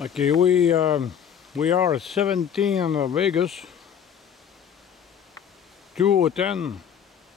Okay, we um, we are at 17 of Vegas, 210,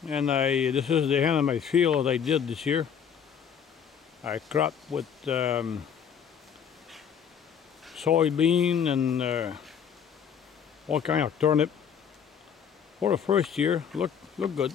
and I this is the end of my field I did this year. I cropped with um, soybean and uh, all kind of turnip. For the first year, look look good.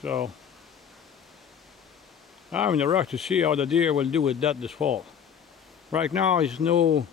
So I'm in a rush to see how the deer will do with that this fall. Right now it's no,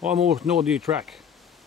almost no deer track.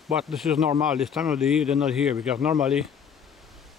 But this is normal. This time of the year they're not here because normally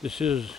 this is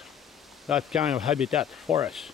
that kind of habitat for us.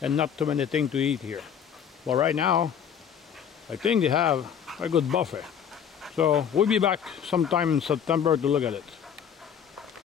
And not too many things to eat here. But right now, I think they have a good buffer. So we'll be back sometime in September to look at it.